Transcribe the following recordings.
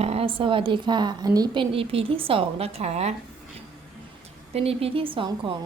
ค่ะสวัสดีค่ะ อันนี้เป็น EP ที่สองนะคะ เป็น EP ที่สองของ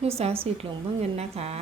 ลูกสาวสิทธิ์หลวงพ่อเงินนะคะ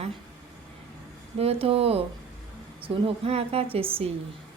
เบอร์โทร 0 6 5 9 7 4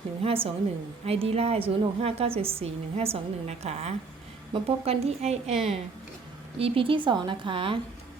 1 5 2 1 ID ไลน์0 6 5 9 7 4 1 5 2 1 นะคะ มาพบกันที่ i อ EP ที่สองนะคะ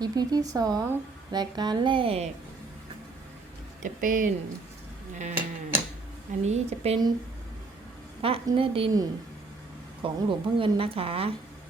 EP ที่สองรายการแรก จะเป็น อ่า อันนี้จะเป็น พระเนื้อดินของหลวงพ่อเงินนะคะ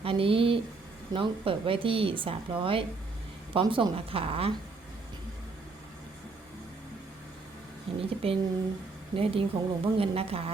อันนี้น้องเปิดไว้ที่สามร้อยพร้อมส่งนะคะอันนี้จะเป็นเนื้อดินของหลวงพ่อเงินนะคะ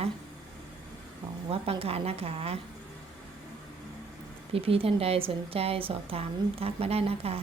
ของวัดปังคารนะคะ พี่ๆท่านใดสนใจสอบถามทักมาได้นะคะ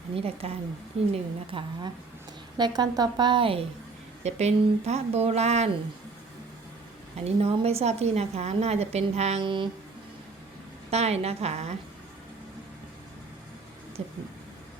อันนี้รายการที่หนึ่งนะคะ รายการต่อไปจะเป็นพระโบราณ อันนี้น้องไม่ทราบที่นะคะ น่าจะเป็นทางใต้นะคะจะ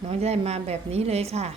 น้องจะได้มาแบบนี้เลยค่ะ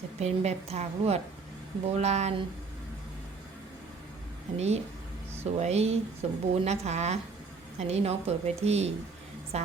จะเป็นแบบถากลวดโบราณ อันนี้สวยสมบูรณ์นะคะ อันนี้น้องเปิดไปที่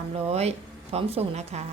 300 พร้อมส่งนะคะ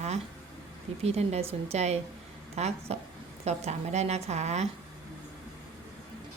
พี่ๆท่านใดสนใจทักสอบสอบถามมาได้นะคะ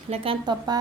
และการต่อไป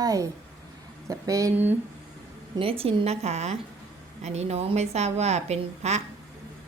จะเป็นเนื้อชิ้นนะคะ อันนี้น้องไม่ทราบว่าเป็นพระ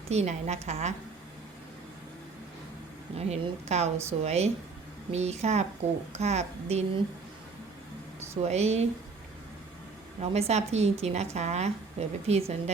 ที่ไหนนะคะเราเห็นเก่าสวย มีคาบกุคาบดิน สวย เราไม่ทราบที่จริงๆนะคะเผื่อพี่ๆสนใจ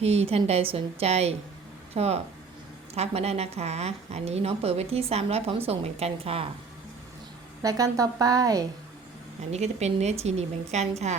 พี่ๆท่านใดสนใจชอบทักมาได้นะคะ อันนี้น้องเปิดไว้ที่ 300 พร้อมส่งเหมือนกันค่ะ รายการต่อไป อันนี้ก็จะเป็นเนื้อชีนีเหมือนกันค่ะ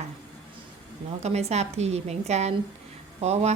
น้องก็ไม่ทราบทีเหมือนกัน เพราะว่า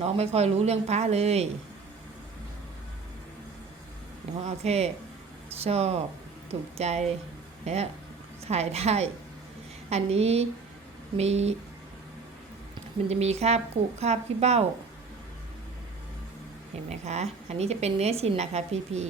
น้องไม่ค่อยรู้เรื่องพระเลย น้องเอาแค่ชอบถูกใจและขายได้ อันนี้มีมันจะมีคราบกุคราบขี้เบ้า เห็นไหมคะ อันนี้จะเป็นเนื้อชินนะคะพี่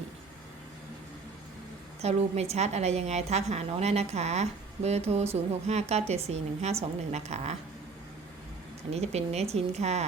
ๆถ้ารูปไม่ชัดอะไรยังไงทักหาน้องได้นะคะ เบอร์โทร 0 6 5 9 7 4 1 5 2 1 นะคะ อันนี้จะเป็นเนื้อชิ้นค่ะ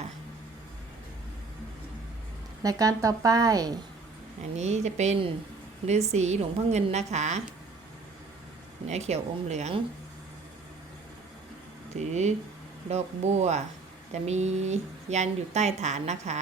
รายการต่อไป อันนี้จะเป็นฤาษีหลวงพ่อเงินนะคะ เนื้อเขียวอมเหลือง ถือดอกบัว จะมียันอยู่ใต้ฐานนะคะ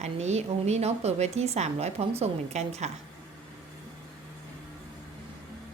อันนี้องค์นี้น้องเปิดไว้ที่ 300 พร้อมส่งเหมือนกันค่ะ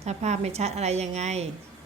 ถ้าภาพไม่ชัดอะไรยังไง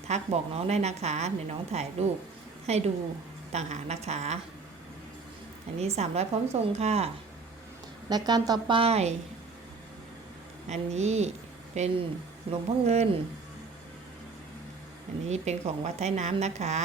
ทักบอกน้องได้นะคะเดี๋ยวน้องถ่ายรูปให้ดูต่างหากนะคะ อันนี้ 300 พร้อมส่งค่ะและการต่อไป อันนี้เป็นหลวงพ่อเงิน อันนี้เป็นของวัดใต้น้ำนะคะ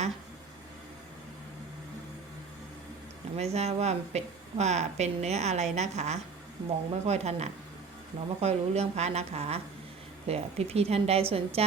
ยังไม่ทราบว่าเป็นว่าเป็นเนื้ออะไรนะคะ มองไม่ค่อยถนัดน้องไม่ค่อยรู้เรื่องพระนะคะ เผื่อพี่ๆท่านใดสนใจ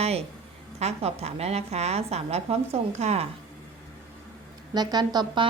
ทักสอบถามได้นะคะ 300 พร้อมส่งค่ะรายการต่อไป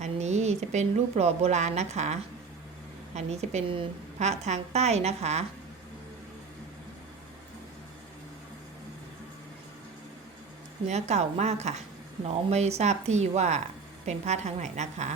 อันนี้จะเป็นรูปหล่อโบราณนะคะ อันนี้จะเป็นพระทางใต้นะคะ เนื้อเก่ามากค่ะ น้องไม่ทราบที่ว่าเป็นพระทางไหนนะคะ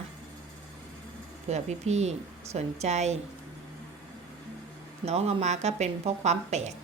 เผื่อพี่ๆสนใจ น้องเอามาก็เป็นเพราะความแปลก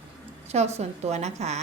ชอบส่วนตัวนะคะ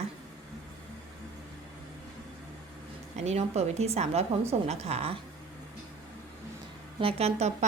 อันนี้น้องเปิดไปที่ 300 พร้อมส่งนะคะรายการต่อไป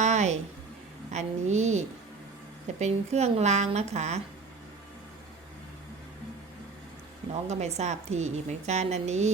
อันนี้จะเป็นเครื่องรางนะคะ น้องก็ไม่ทราบทีอีกเหมือนกันอันนี้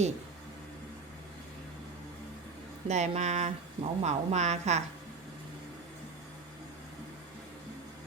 ได้มาเหมาเหมามาค่ะ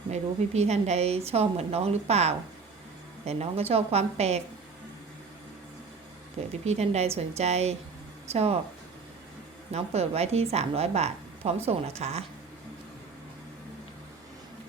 ไม่รู้พี่ๆท่านใดชอบเหมือนน้องหรือเปล่า แต่น้องก็ชอบความแปลกเผื่อพี่ๆท่านใดสนใจชอบ น้องเปิดไว้ที่ 300 บาท พร้อมส่งนะคะ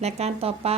รายการต่อไป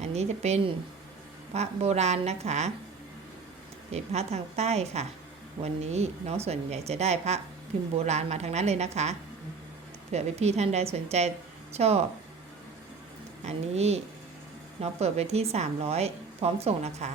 อันนี้จะเป็นพระโบราณนะคะเป็นพระทางใต้ค่ะ วันนี้น้องส่วนใหญ่จะได้พระพิมพ์โบราณมาทางนั้นเลยนะคะเผื่อพี่ๆท่านใดสนใจชอบ อันนี้ น้องเปิดไปที่ 300 พร้อมส่งนะคะ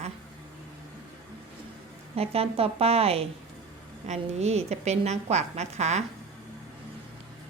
รายการต่อไป อันนี้จะเป็นนางกวักนะคะ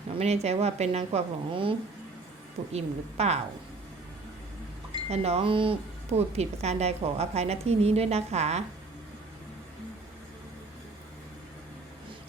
เราไม่แน่ใจว่าเป็นนางกวักของปู่อิ่มหรือเปล่า ถ้าน้องพูดผิดประการใดขออภัยณที่นี้ด้วยนะคะ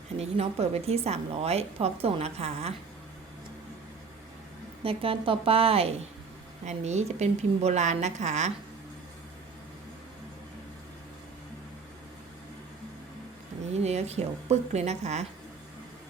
อันนี้น้องเปิดไปที่ 300 พร้อมส่งนะคะ ในการต่อไป อันนี้จะเป็นพิมพ์โบราณนะคะ อันนี้เนื้อเขียวปึกเลยนะคะ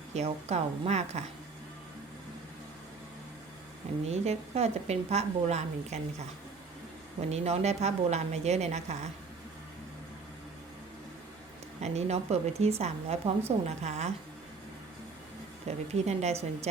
เขียวเก่ามากค่ะ อันนี้ก็จะเป็นพระโบราณเหมือนกันค่ะ วันนี้น้องได้พระโบราณมาเยอะเลยนะคะ อันนี้น้องเปิดไปที่300พร้อมส่งนะคะเผื่อพี่ท่านใดสนใจ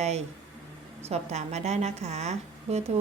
สอบถามมาได้นะคะ เบอร์โทร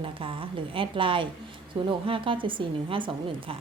0659741521 นะคะ หรือแอดไลน์0659741521 ค่ะ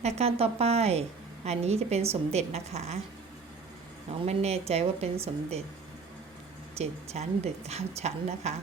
และการต่อไป อันนี้จะเป็นสมเด็จนะคะ น้องไม่แน่ใจว่าเป็นสมเด็จ7ชั้นหรือ9ชั้นนะคะ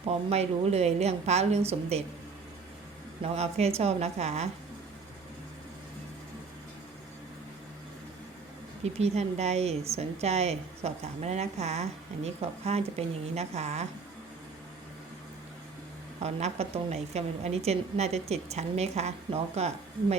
เพราะไม่รู้เลยเรื่องพระเรื่องสมเด็จ น้องเอาแค่ชอบนะคะ พี่ๆท่านใดสนใจสอบถามมาได้นะคะ อันนี้ขอบข้างจะเป็นอย่างนี้นะคะ เอานับกันตรงไหนก็ไม่รู้ อันนี้จะน่าจะเจ็ดชั้นไหมคะ น้องก็ไม่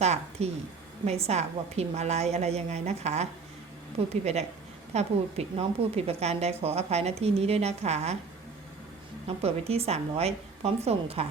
ทราบที่ไม่ทราบว่าพิมพ์อะไรอะไรยังไงนะคะ พูดผิดไปได้ถ้าพูดผิดน้องพูดผิดประการใดขออภัยหน้าที่นี้ด้วยนะคะ น้องเปิดไปที่ 300 พร้อมส่งค่ะ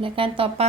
ในการต่อไป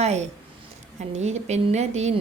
อันนี้จะเป็นเนื้อดิน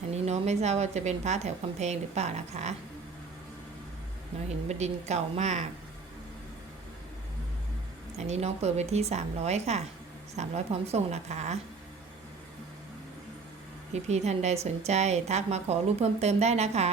อันนี้น้องไม่ทราบว่าจะเป็นพระแถวกำแพงหรือเปล่านะคะ น้องเห็นบดินเก่ามาก อันนี้น้องเปิดไปที่ 300 ค่ะ 300 พร้อมส่งนะคะ พี่ๆท่านใดสนใจ ทักมาขอรูปเพิ่มเติมได้นะคะ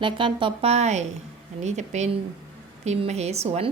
และการต่อไป อันนี้จะเป็นพิมพ์มเหสวน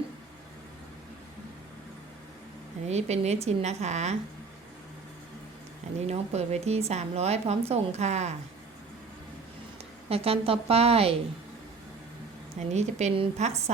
อันนี้เป็นเนื้อจินนะคะ อันนี้น้องเปิดไปที่ 300 พร้อมส่งค่ะรายการต่อไป อันนี้จะเป็นพระใส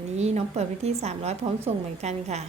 นนี้น้องเปิดไปที่ 300 พร้อมส่งเหมือนกันค่ะ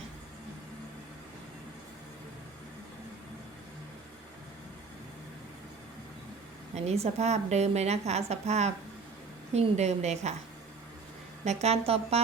อันนี้สภาพเดิมเลยนะคะ สภาพหิ่งเดิมเลยค่ะรายการต่อไป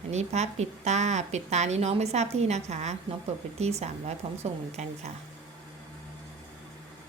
อันนี้พัดปิดตา ปิดตานี้น้องไม่ทราบที่นะคะ น้องเปิดไปที่ 300 พร้อมส่งเหมือนกันค่ะ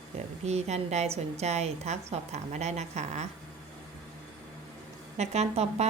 เผื่อพี่ท่านใดสนใจทักสอบถามมาได้นะคะ และการต่อไป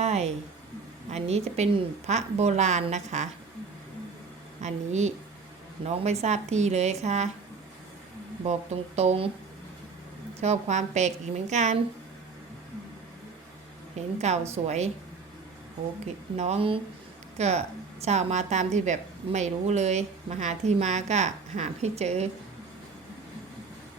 อันนี้จะเป็นพระโบราณนะคะ อันนี้น้องไม่ทราบที่เลยค่ะ บอกตรงๆ ชอบความแปลกอีกเหมือนกัน เห็นเก่าสวย โอเค น้องก็เช่ามาตามที่แบบไม่รู้เลย มาหาที่มาก็หาไม่เจอ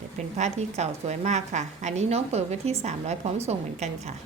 จะเป็นผ้าที่เก่าสวยมากค่ะ อันนี้น้องเปิดไว้ที่ 300 พร้อมส่งเหมือนกันค่ะ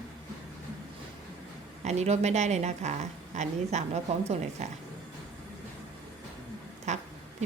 อันนี้ลดไม่ได้เลยนะคะ อันนี้300พร้อมส่งเลยค่ะ ทัก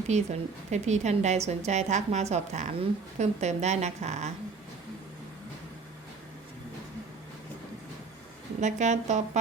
พี่ๆสนพี่ๆท่านใดสนใจทักมาสอบถามเพิ่มเติมได้นะคะ และการต่อไป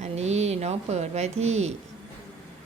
อันนี้น้องเปิดไว้ที่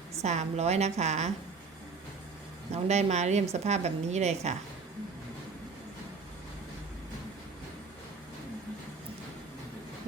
300นะคะ น้องได้มาเรียมสภาพแบบนี้เลยค่ะ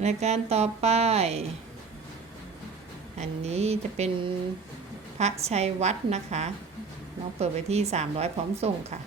และการต่อไป อันนี้จะเป็นพระชัยวัดนะคะ น้องเปิดไปที่ 300 พร้อมส่งค่ะ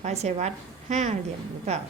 พระชัยวัด5เหรียญหรือเปล่า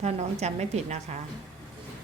ถ้าน้องจำไม่ผิดนะคะ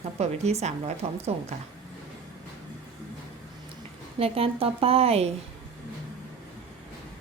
เราเปิดไปที่ 300 พร้อมส่งค่ะ รายการต่อไป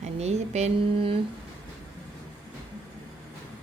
อันนี้จะเป็น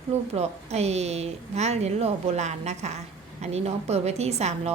รูปหล่อไอ้พระเหรียญหล่อโบราณนะคะ อันนี้น้องเปิดไว้ที่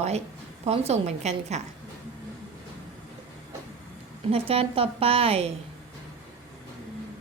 300 พร้อมส่งเหมือนกันค่ะราการต่อไป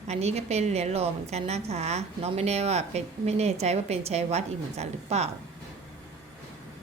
อันนี้ก็เป็นเหรียญหล่อเหมือนกันนะคะ น้องไม่แน่ว่าเป็นไม่แน่ใจว่าเป็นชัยวัดอีกเหมือนกันหรือเปล่า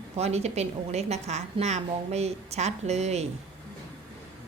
เพราะอันนี้จะเป็นองค์เล็กนะคะ หน้ามองไม่ชัดเลย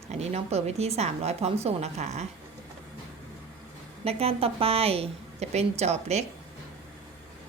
อันนี้น้องเปิดไว้ที่ 300 พร้อมส่งนะคะในการต่อไปจะเป็นจอบเล็ก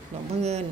หลวงพ่อเงิน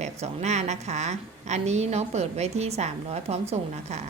แบบสองหน้านะคะ อันนี้น้องเปิดไว้ที่ 300 พร้อมส่งนะคะ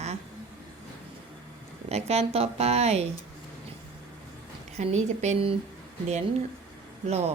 รายการต่อไป อันนี้จะเป็นเหรียญหล่อ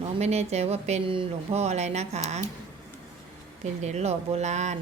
น้องไม่แน่ใจว่าเป็นหลวงพ่ออะไรนะคะ เป็นเหรียญหล่อโบราณ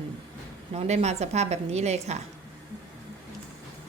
น้องได้มาสภาพแบบนี้เลยค่ะ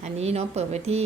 อันนี้น้องเปิดไว้ที่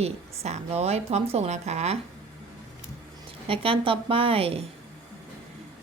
300 พร้อมส่งนะคะรายการต่อไป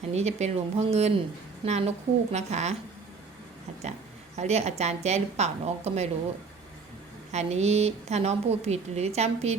อันนี้จะเป็นหลวงพ่อเงิน น้านกคูกนะคะอาจารย์เขาเรียกอาจารย์แจ้หรือเปล่าน้องก็ไม่รู้ อันนี้ถ้าน้องพูดผิดหรือจำผิด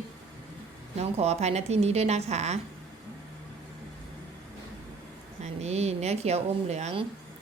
น้องขออภัยณที่นี้ด้วยนะคะ อันนี้เนื้อเขียวอมเหลือง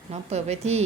น้องเปิดไว้ที่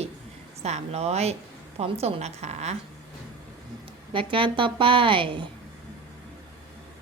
300 พร้อมส่งนะคะรายการต่อไป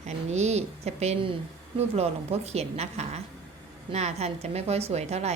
อันนี้จะเป็นรูปหล่อหลวงพ่อเขียนนะคะ หน้าท่านจะไม่ค่อยสวยเท่าไหร่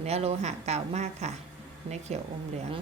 เนื้อโลหะเก่ามากค่ะเนื้อเขียวอมเหลือง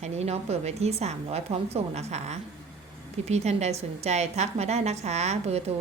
อันนี้น้องเปิดไว้ที่ 300 พร้อมส่งนะคะ พี่ๆท่านใดสนใจทักมาได้นะคะ เบอร์โทร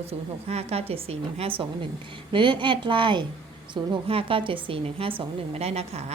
0659741521 หรือแอดไลน์0659741521 มาได้นะคะ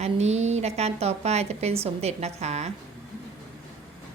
อันนี้รายการต่อไปจะเป็นสมเด็จนะคะ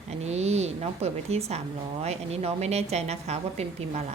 อันนี้น้องเปิดไปที่ 300 อันนี้น้องไม่แน่ใจนะคะว่าเป็นพิมพ์อะไร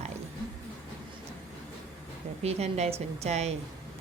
พี่ท่านใดสนใจ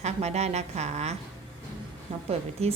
ทักมาได้นะคะน้องเปิดไปที่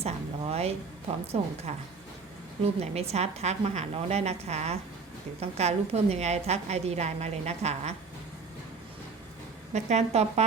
300 พร้อมส่งค่ะ รูปไหนไม่ชัดทักมาหาน้องได้นะคะหรือต้องการรูปเพิ่มยังไงทัก ID ไลน์มาเลยนะคะรายการต่อไป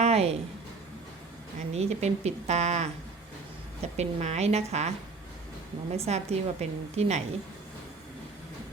อันนี้จะเป็นปิดตา จะเป็นไม้นะคะน้องไม่ทราบที่ว่าเป็นที่ไหน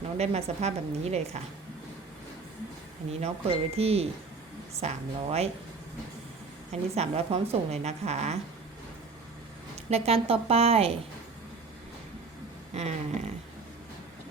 น้องได้มาสภาพแบบนี้เลยค่ะ อันนี้น้องเปิดไว้ที่ 300 อันนี้ 300 พร้อมส่งเลยนะคะรายการต่อไปอ่า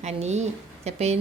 อันนี้จะเป็น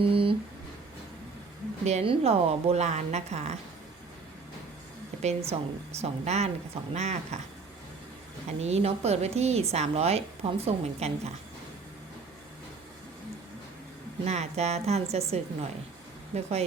เหรียญหล่อโบราณนะคะ จะเป็นสองสองด้านกับสองหน้าค่ะ อันนี้น้องเปิดไว้ที่ 300 พร้อมส่งเหมือนกันค่ะ น่าจะท่านจะสึกหน่อย ไม่ค่อย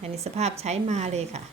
อันนี้สภาพใช้มาเลยค่ะ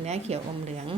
เนื้อเขียวอมเหลือง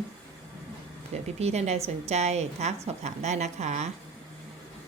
เผื่อพี่ๆท่านใดสนใจทักสอบถามได้นะคะ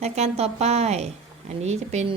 รายการต่อไป อันนี้จะเป็น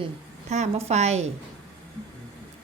ท่ามะไฟ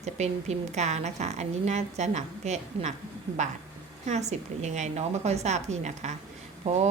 จะเป็นพิมพ์กานะคะ อันนี้น่าจะหนักแค่หนักบาท50หรือยังไงน้องไม่ค่อยทราบที่นะคะ เพราะ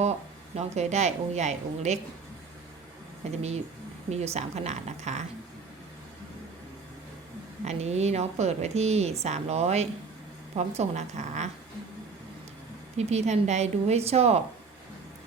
น้องเคยได้องค์ใหญ่องค์เล็ก มันจะมีมีอยู่3ขนาดนะคะ อันนี้น้องเปิดไว้ที่300พร้อมส่งนะคะ พี่ๆท่านใดดูให้ชอบ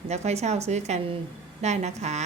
แล้วค่อยเช่าซื้อกันได้นะคะ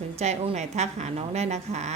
สนใจองค์ไหนทักหาน้องได้นะคะ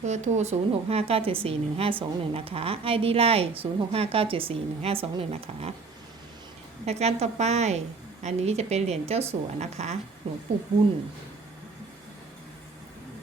เบอร์โทร0 6 5 9 7 4 1 5 2 1 นะคะ ID ไลน์0 6 5 9 7 4 1 5 2 1 นะคะรายการต่อไป อันนี้จะเป็นเหรียญเจ้าสัวนะคะ หลวงปู่บุญ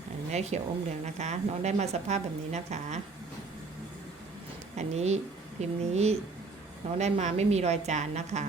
อันนี้เขียวอมเหลืองนะคะ น้องได้มาสภาพแบบนี้นะคะ อันนี้พิมพ์นี้ น้องได้มาไม่มีรอยจานนะคะ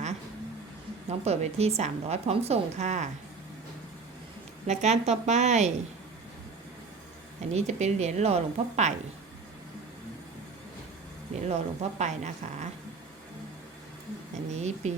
น้องเปิดไปที่ 300 พร้อมส่งค่ะรายการต่อไป อันนี้จะเป็นเหรียญหล่อหลวงพ่อไปเหรียญหล่อหลวงพ่อไปนะคะ อันนี้ปี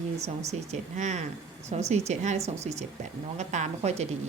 2475 2475หรือ2478น้องก็ตามไม่ค่อยจะดี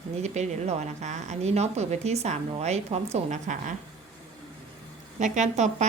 อันนี้จะเป็นเหรียญหล่อนะคะ อันนี้น้องเปิดไปที่300พร้อมส่งนะคะรายการต่อไป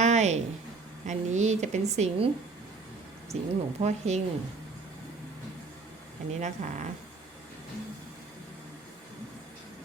อันนี้จะเป็นสิงสิงหลวงพ่อเฮง อันนี้นะคะ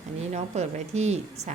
อันนี้น้องเปิดไว้ที่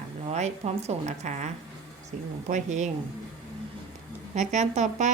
300 พร้อมส่งนะคะ สิงห์หลวงพ่อเฮงรายการต่อไป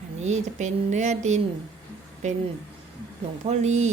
อันนี้จะเป็นเนื้อดิน เป็นหลวงพ่อลี่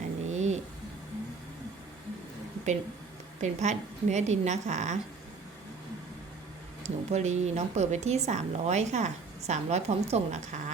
อันนี้ เป็น เป็นพัดเนื้อดินนะคะ หลวงพ่อลีน้องเปิดไปที่ 300 ค่ะ 300 พร้อมส่งนะคะ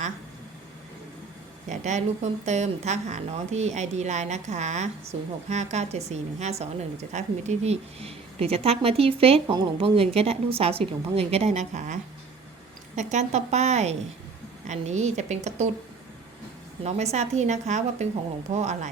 อยากได้รูปเพิ่มเติม ทักหาน้องที่ ID Line นะคะ 0659741521หรือจะทักมาที่ที่ หรือจะทักมาที่เฟซของหลวงพ่อเงินก็ได้ลูกสาวสิทธิ์หลวงพ่อเงินก็ได้นะคะและการต่อไป อันนี้จะเป็นกระตุดน้องไม่ทราบที่นะคะว่าเป็นของหลวงพ่ออะไร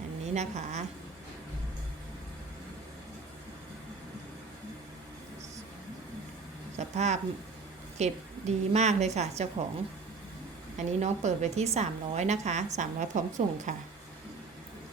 อันนี้นะคะ สภาพเก็บดีมากเลยค่ะ เจ้าของ อันนี้น้องเปิดไปที่ 300 นะคะ 300 พร้อมส่งค่ะ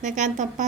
ในการต่อไป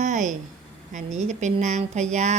อันนี้จะเป็นนางพญา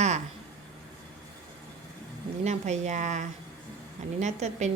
อันนี้นางพญา อันนี้น่าจะเป็น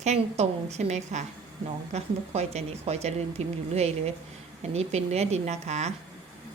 แข้งตรงใช่ไหมคะน้องก็ไม่ค่อยจะนี่คอยจะลืมพิมพ์อยู่เรื่อยเลย อันนี้เป็นเนื้อดินนะคะ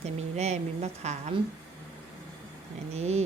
จะมีแร่มีมะขาม อันนี้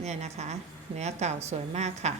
เนี่ยนะคะ เนื้อเก่าสวยมากค่ะ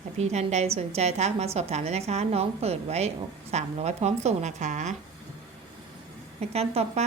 ถ้าพี่ท่านใดสนใจทักมาสอบถามได้นะคะ น้องเปิดไว้ 300 พร้อมส่งนะคะรายการต่อไป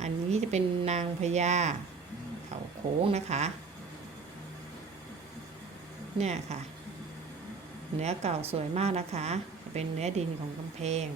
อันนี้จะเป็นนางพญาเขาโค้งนะคะ เนี่ยค่ะ เนื้อเก่าสวยมากนะคะจะเป็นเนื้อดินของกำแพง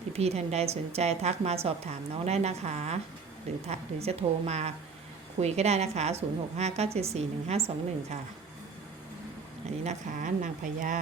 พี่พี่ๆท่านใดสนใจทักมาสอบถามน้องได้นะคะ หรือทักหรือจะโทรมา คุยก็ได้นะคะ 0659741521 ค่ะ อันนี้นะคะนางพญา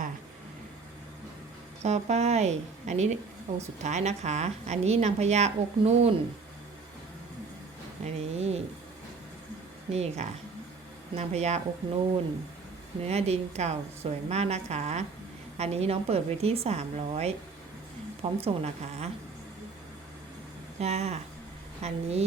ต่อไปอันนี้องค์สุดท้ายนะคะ อันนี้นางพญาอกนุ่นอันนี้นี่ค่ะ นางพญาอกนูนเนื้อดินเก่าสวยมากนะคะ อันนี้น้องเปิดไปที่ 300 พร้อมส่งนะคะจ้าอันนี้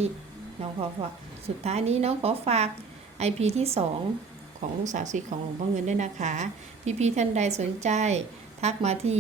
น้องขอฝากสุดท้ายนี้น้องขอฝาก IP ที่ 2 ของลูกสาวสิทธิ์ของหลวงพ่อเงินด้วยนะคะพี่พี่ๆท่านใดสนใจ ทักมาที่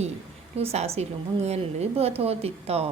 ลูกสาวสิทธิ์หลวงพ่อเงิน หรือเบอร์โทรติดต่อ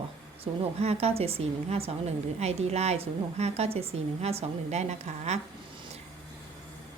0659741521 หรือ ID Line 0659741521 ได้นะคะ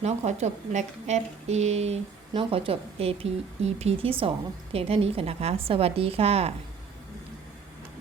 น้องขอจบแลกแอดเอน้องขอจบ AP EP ที่ 2 เพียงเท่านี้ก่อนนะคะ สวัสดีค่ะ